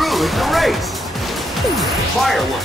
ruling the race. Firework.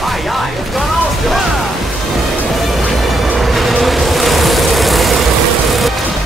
Aye, aye, have gone all star.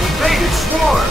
Invaded Swarm.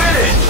Finish.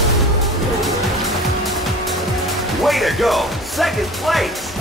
Way to go. Second place.